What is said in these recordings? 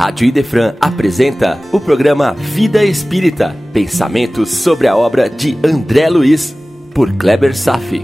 Rádio Idefran apresenta o programa Vida Espírita, pensamentos sobre a obra de André Luiz, por Kleber Safi.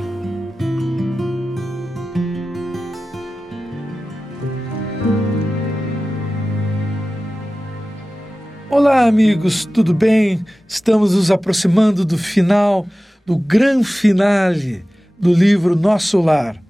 Olá, amigos, tudo bem? Estamos nos aproximando do final, do grande finale do livro Nosso Lar.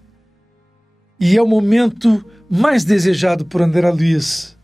E é o momento mais desejado por André Luiz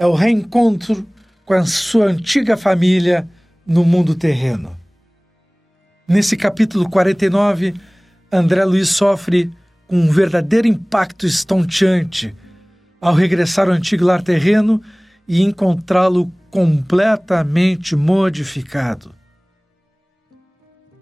é o reencontro com a sua antiga família no mundo terreno. Nesse capítulo 49, André Luiz sofre com um verdadeiro impacto estonteante ao regressar ao antigo lar terreno e encontrá-lo completamente modificado.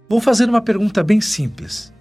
Vou fazer uma pergunta bem simples.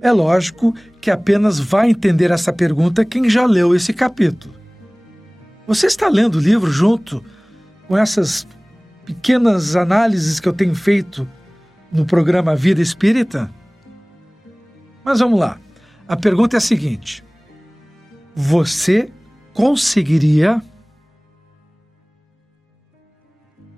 É lógico que apenas vai entender essa pergunta quem já leu esse capítulo. Você está lendo o livro junto com essas pequenas análises que eu tenho feito no programa Vida Espírita? Mas vamos lá. A pergunta é a seguinte: Você conseguiria?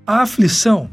A aflição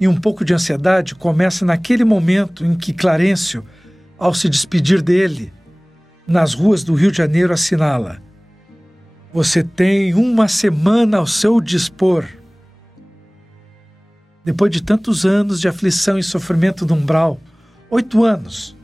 e um pouco de ansiedade começa naquele momento em que Clarencio, ao se despedir dele, nas ruas do Rio de Janeiro, assinala: você tem uma semana ao seu dispor. Depois de tantos anos de aflição e sofrimento no umbral, oito anos,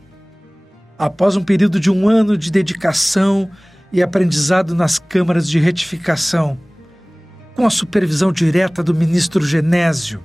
após um período de um ano de dedicação e aprendizado nas câmaras de retificação, com a supervisão direta do ministro Genésio,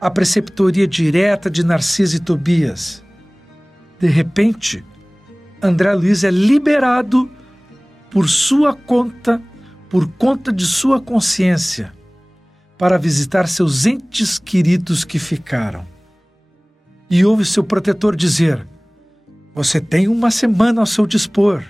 a preceptoria direta de Narciso e Tobias. De repente, André Luiz é liberado por sua conta, por conta de sua consciência, para visitar seus entes queridos que ficaram. E ouve seu protetor dizer: Você tem uma semana ao seu dispor.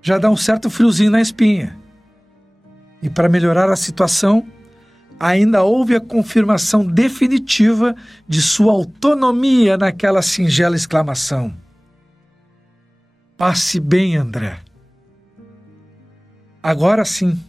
Já dá um certo friozinho na espinha. E para melhorar a situação, ainda houve a confirmação definitiva de sua autonomia naquela singela exclamação. Passe bem, André. Agora sim,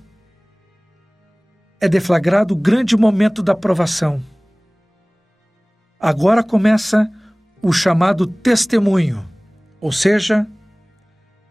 é deflagrado o grande momento da provação. Agora começa o chamado testemunho, ou seja,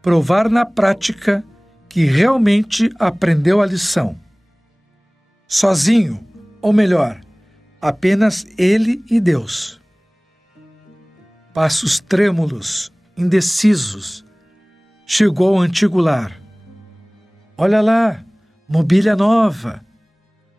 provar na prática que realmente aprendeu a lição. Sozinho, ou melhor, apenas ele e Deus. Passos trêmulos, indecisos, chegou ao antigo lar. Olha lá, mobília nova.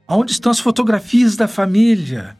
Onde estão as fotografias da família?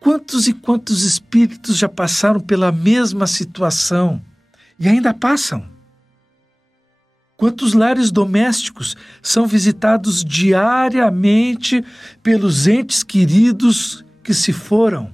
Quantos e quantos espíritos já passaram pela mesma situação e ainda passam? Quantos lares domésticos são visitados diariamente pelos entes queridos que se foram?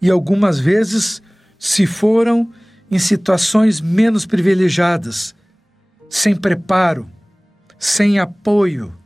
E algumas vezes se foram em situações menos privilegiadas, sem preparo, sem apoio,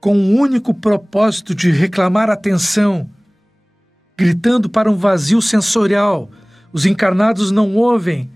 com o único propósito de reclamar atenção, gritando para um vazio sensorial. Os encarnados não ouvem,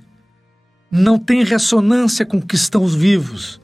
não têm ressonância com que estão os vivos.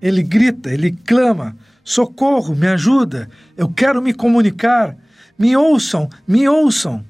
Ele grita, ele clama: socorro, me ajuda, eu quero me comunicar, me ouçam, me ouçam.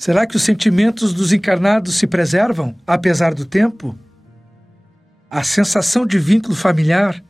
Será que os sentimentos dos encarnados se preservam, apesar do tempo? A sensação de vínculo familiar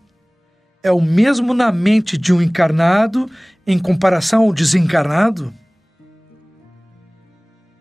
é o mesmo na mente de um encarnado em comparação ao desencarnado?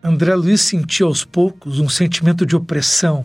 André Luiz sentia aos poucos um sentimento de opressão,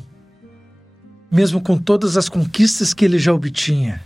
mesmo com todas as conquistas que ele já obtinha.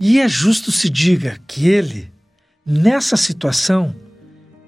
E é justo se diga que ele, nessa situação,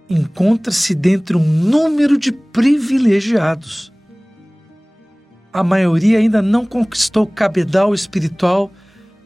encontra-se dentre um número de privilegiados. A maioria ainda não conquistou cabedal espiritual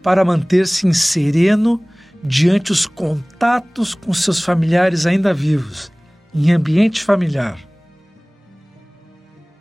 para manter-se em sereno diante os contatos com seus familiares ainda vivos, em ambiente familiar.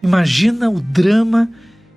Imagina o drama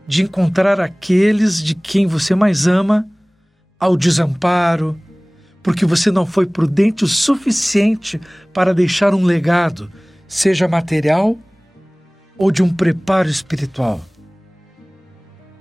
de encontrar aqueles de quem você mais ama ao desamparo, porque você não foi prudente o suficiente para deixar um legado, seja material ou de um preparo espiritual.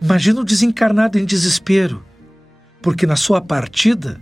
Imagina o desencarnado em desespero, porque na sua partida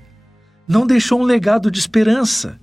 não deixou um legado de esperança,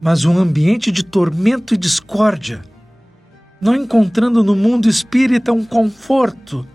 mas um ambiente de tormento e discórdia, não encontrando no mundo espírita um conforto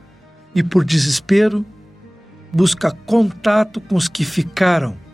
e, por desespero, busca contato com os que ficaram,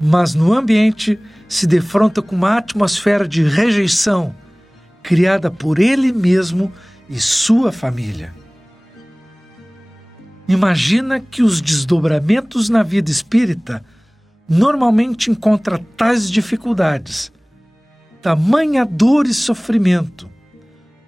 mas no ambiente se defronta com uma atmosfera de rejeição criada por ele mesmo e sua família. Imagina que os desdobramentos na vida espírita normalmente encontra tais dificuldades, tamanha dor e sofrimento,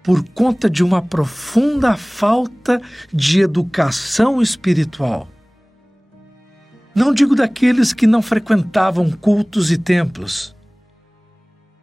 por conta de uma profunda falta de educação espiritual. Não digo daqueles que não frequentavam cultos e templos,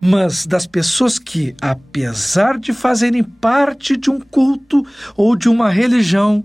mas das pessoas que, apesar de fazerem parte de um culto ou de uma religião,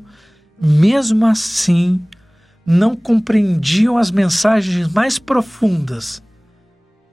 mesmo assim, não compreendiam as mensagens mais profundas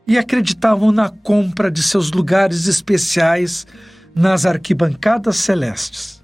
e acreditavam na compra de seus lugares especiais nas arquibancadas celestes.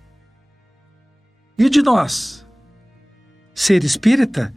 E de nós? Ser espírita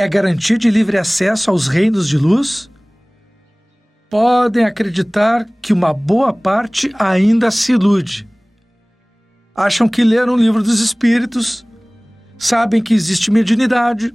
é garantia de livre acesso aos reinos de luz? Podem acreditar que uma boa parte ainda se ilude. Acham que leram o livro dos espíritos sabem que existe mediunidade,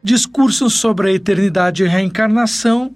discursam sobre a eternidade e reencarnação,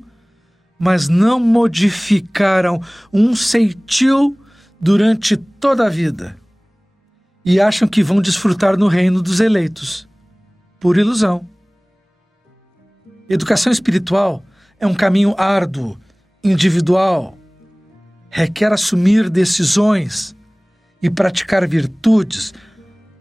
mas não modificaram um ceitil durante toda a vida e acham que vão desfrutar no reino dos eleitos, por ilusão. Educação espiritual é um caminho árduo, individual, requer assumir decisões e praticar virtudes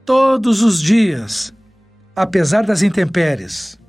todos os dias, apesar das intempéries.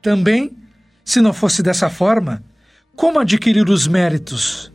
Também, se não fosse dessa forma, como adquirir os méritos?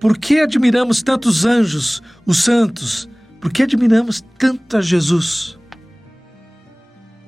Por que admiramos tantos anjos, os santos? Por que admiramos tanto a Jesus?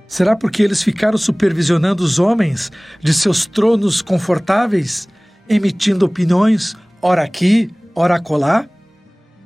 Será porque eles ficaram supervisionando os homens de seus tronos confortáveis, emitindo opiniões, ora aqui, ora acolá?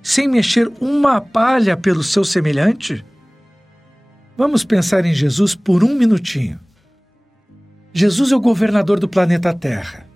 sem mexer uma palha pelo seu semelhante? Vamos pensar em Jesus por um minutinho. Jesus é o governador do planeta Terra.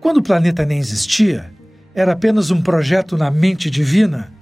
Quando o planeta nem existia, era apenas um projeto na mente divina,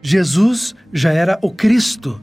Jesus já era o Cristo,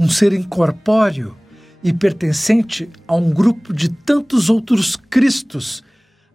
um ser incorpóreo e pertencente a um grupo de tantos outros Cristos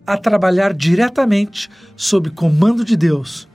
a trabalhar diretamente sob comando de Deus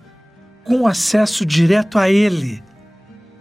com acesso direto a Ele,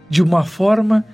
de uma forma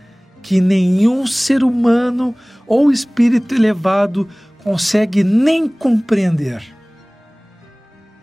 que nenhum ser humano ou espírito elevado consegue nem compreender.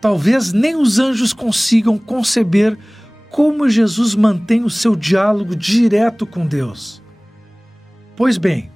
Talvez nem os anjos consigam conceber como Jesus mantém o seu diálogo direto com Deus. Pois bem,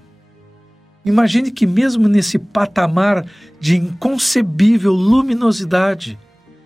imagine que, mesmo nesse patamar de inconcebível luminosidade,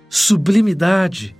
sublimidade,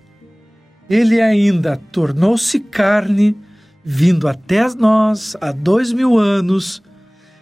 ele ainda tornou-se carne, vindo até nós há dois mil anos,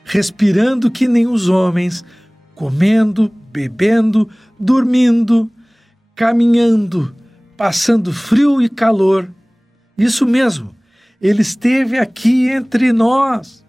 respirando que nem os homens, comendo, bebendo, dormindo, caminhando, passando frio e calor. Isso mesmo, ele esteve aqui entre nós.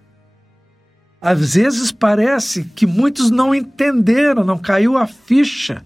Às vezes parece que muitos não entenderam, não caiu a ficha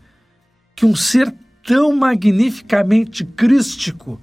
que um ser tão magnificamente crístico,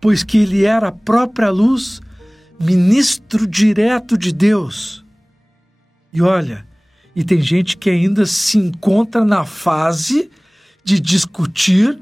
pois que ele era a própria luz, ministro direto de Deus. E olha, e tem gente que ainda se encontra na fase de discutir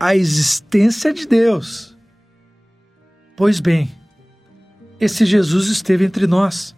a existência de Deus. Pois bem, esse Jesus esteve entre nós.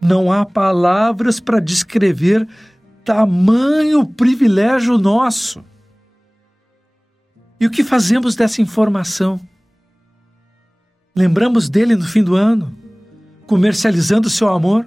Não há palavras para descrever tamanho privilégio nosso. E o que fazemos dessa informação? Lembramos dele no fim do ano, comercializando seu amor,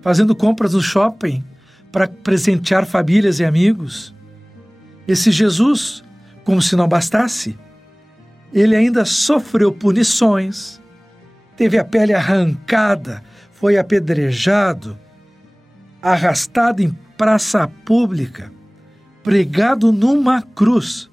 fazendo compras no shopping para presentear famílias e amigos. Esse Jesus, como se não bastasse, ele ainda sofreu punições, teve a pele arrancada, foi apedrejado, arrastado em praça pública, pregado numa cruz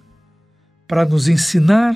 para nos ensinar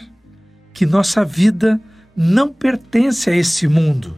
que nossa vida não pertence a esse mundo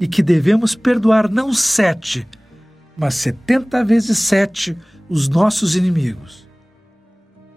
e que devemos perdoar não sete, mas setenta vezes sete os nossos inimigos.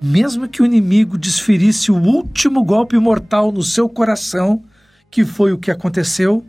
Mesmo que o inimigo desferisse o último golpe mortal no seu coração, que foi o que aconteceu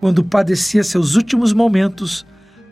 quando padecia seus últimos momentos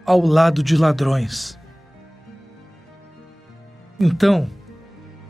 ao lado de ladrões. Então,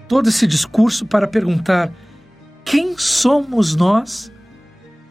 todo esse discurso para perguntar quem somos nós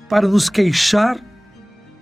para nos queixar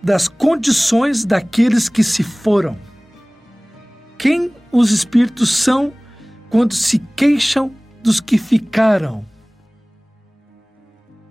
das condições daqueles que se foram? Quem os espíritos são quando se queixam dos que ficaram?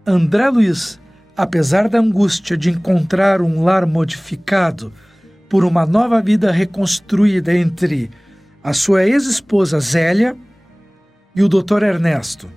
André Luiz, apesar da angústia de encontrar um lar modificado por uma nova vida reconstruída entre a sua ex-esposa Zélia e o Dr. Ernesto,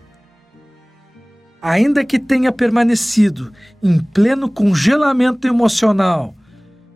ainda que tenha permanecido em pleno congelamento emocional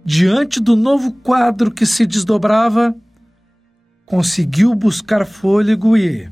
diante do novo quadro que se desdobrava, conseguiu buscar fôlego e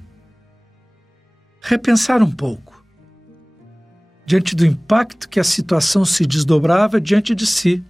repensar um pouco diante do impacto que a situação se desdobrava diante de si.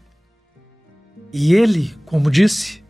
E ele, como disse,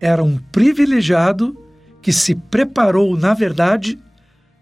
era um privilegiado que se preparou, na verdade,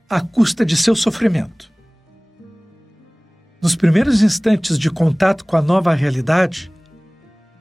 à custa de seu sofrimento. Nos primeiros instantes de contato com a nova realidade,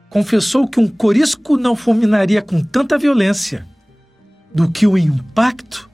confessou que um corisco não fulminaria com tanta violência do que o impacto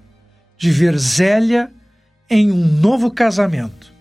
de ver Zélia em um novo casamento.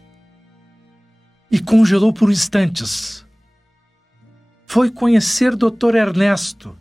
E congelou por instantes. Foi conhecer Dr. Ernesto.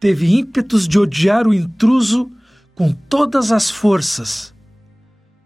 Teve ímpetos de odiar o intruso com todas as forças.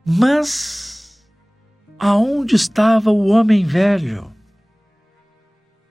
Mas aonde estava o homem velho?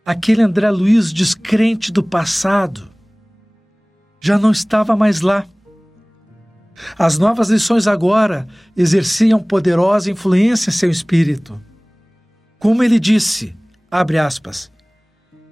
Aquele André Luiz descrente do passado já não estava mais lá. As novas lições agora exerciam poderosa influência em seu espírito. Como ele disse, abre aspas,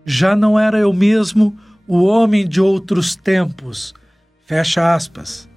já não era eu mesmo o homem de outros tempos, fecha aspas.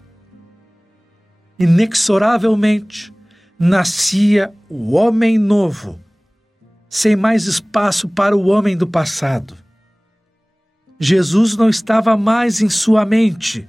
Inexoravelmente, nascia o homem novo, sem mais espaço para o homem do passado. Jesus não estava mais em sua mente,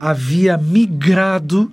havia migrado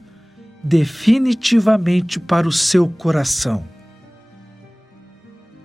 definitivamente para o seu coração.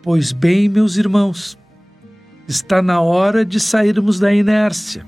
Pois bem, meus irmãos, está na hora de sairmos da inércia.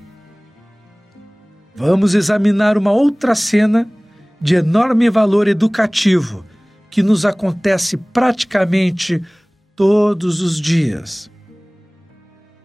Vamos examinar uma outra cena de enorme valor educativo que nos acontece praticamente todos os dias.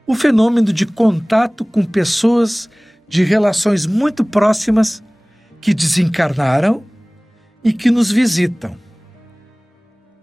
O fenômeno de contato com pessoas de relações muito próximas que desencarnaram e que nos visitam.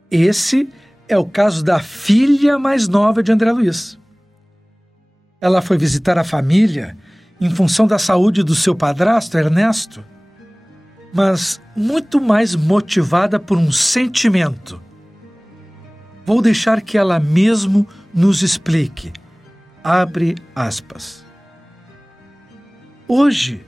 Esse é o caso da filha mais nova de André Luiz. Ela foi visitar a família em função da saúde do seu padrasto, Ernesto mas muito mais motivada por um sentimento. Vou deixar que ela mesmo nos explique. Abre aspas. Hoje,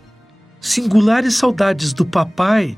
singulares saudades do papai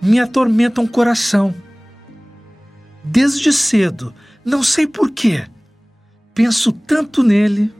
me atormentam o coração. Desde cedo, não sei porquê, penso tanto nele.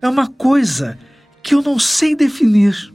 É uma coisa que eu não sei definir.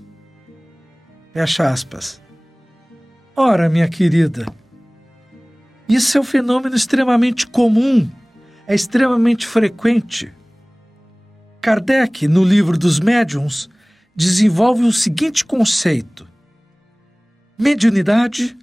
Fecha aspas. Ora, minha querida, isso é um fenômeno extremamente comum, é extremamente frequente. Kardec, no livro dos médiuns, desenvolve o seguinte conceito: mediunidade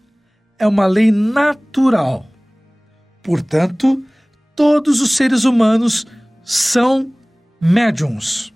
é uma lei natural. Portanto, todos os seres humanos são médiums.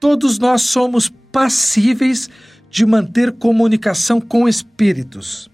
Todos nós somos passíveis de manter comunicação com espíritos.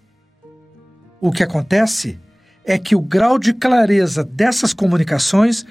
O que acontece é que o grau de clareza dessas comunicações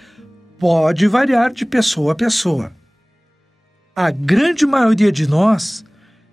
pode variar de pessoa a pessoa. A grande maioria de nós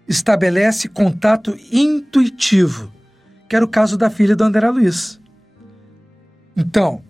estabelece contato intuitivo, que era o caso da filha do André Luiz. Então,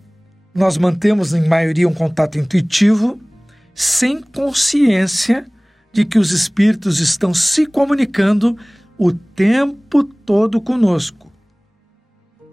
nós mantemos em maioria um contato intuitivo sem consciência de que os espíritos estão se comunicando o tempo todo conosco.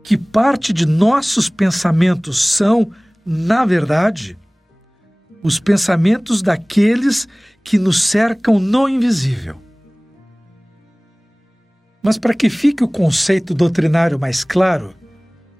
Que parte de nossos pensamentos são, na verdade, os pensamentos daqueles que nos cercam no invisível. Mas para que fique o conceito doutrinário mais claro,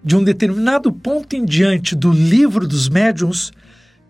de um determinado ponto em diante do livro dos médiuns,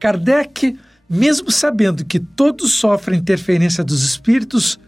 Kardec, mesmo sabendo que todos sofrem interferência dos espíritos,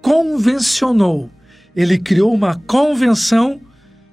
convencionou. Ele criou uma convenção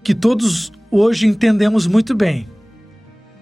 que todos hoje entendemos muito bem.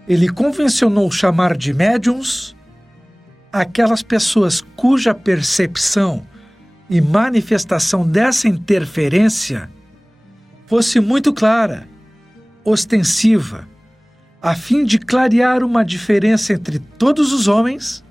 Ele convencionou chamar de médiums aquelas pessoas cuja percepção e manifestação dessa interferência fosse muito clara, ostensiva, a fim de clarear uma diferença entre todos os homens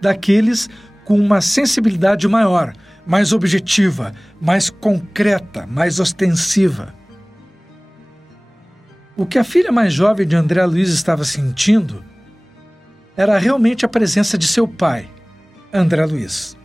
daqueles com uma sensibilidade maior, mais objetiva, mais concreta, mais ostensiva. O que a filha mais jovem de André Luiz estava sentindo era realmente a presença de seu pai, André Luiz.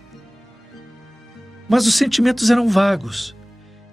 Mas os sentimentos eram vagos,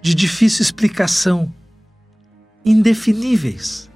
de difícil explicação, indefiníveis.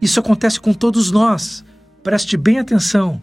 Isso acontece com todos nós, preste bem atenção.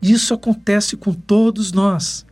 Isso acontece com todos nós,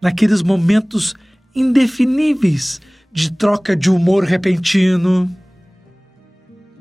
naqueles momentos indefiníveis de troca de humor repentino,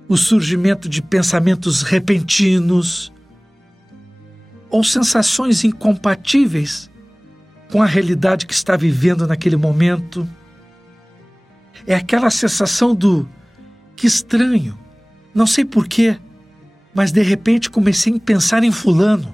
o surgimento de pensamentos repentinos ou sensações incompatíveis com a realidade que está vivendo naquele momento. É aquela sensação do que estranho, não sei porquê, mas de repente comecei a pensar em Fulano.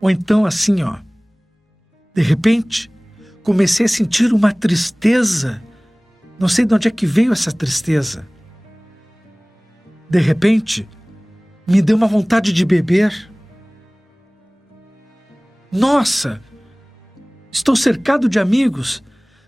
Ou então assim, ó, de repente comecei a sentir uma tristeza, não sei de onde é que veio essa tristeza. De repente, me deu uma vontade de beber. Nossa, Estou cercado de amigos,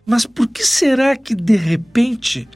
mas por que será que de repente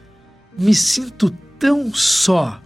me sinto tão só?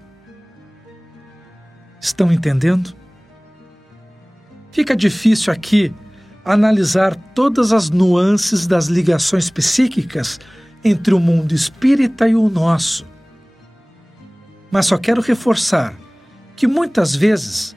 Estão entendendo? Fica difícil aqui analisar todas as nuances das ligações psíquicas entre o mundo espírita e o nosso. Mas só quero reforçar que muitas vezes,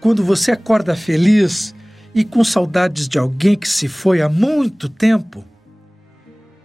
quando você acorda feliz e com saudades de alguém que se foi há muito tempo,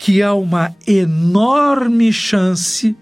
que há uma enorme chance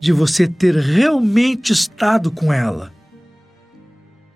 de você ter realmente estado com ela.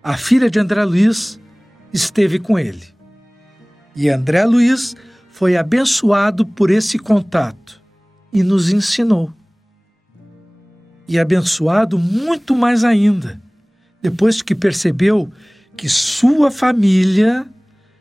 A filha de André Luiz esteve com ele. E André Luiz foi abençoado por esse contato e nos ensinou. E abençoado muito mais ainda, depois que percebeu que sua família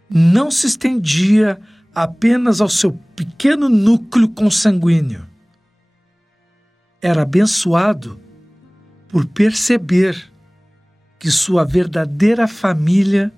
não se estendia apenas ao seu pequeno núcleo consanguíneo. Era abençoado por perceber que sua verdadeira família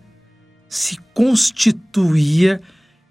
se constituía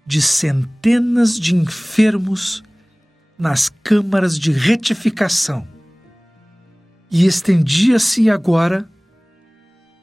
de centenas de enfermos nas câmaras de retificação e estendia-se agora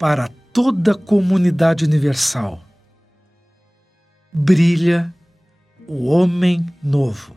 para toda a comunidade universal. Brilha o homem novo.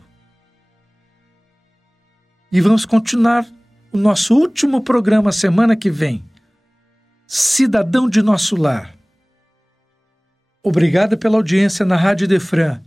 E vamos continuar o nosso último programa semana que vem. Cidadão de nosso lar. Obrigada pela audiência na Rádio Defran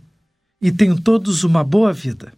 e tenham todos uma boa vida.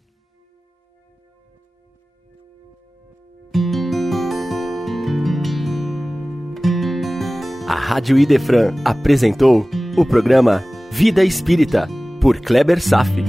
Rádio Idefran apresentou o programa Vida Espírita, por Kleber Safi.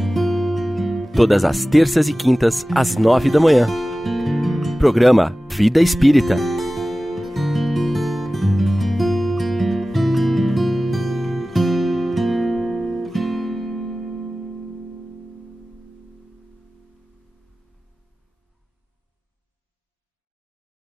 Todas as terças e quintas, às nove da manhã. Programa Vida Espírita